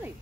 Ellie.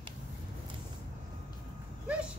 Mushu.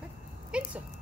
Good. Enzo.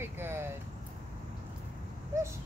Very good. Mushu.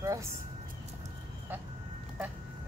Gross.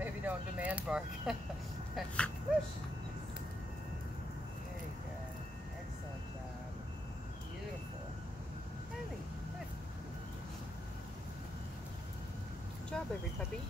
Maybe don't demand bark. Mushu. Very good. Excellent job. Beautiful. Good job, every puppy.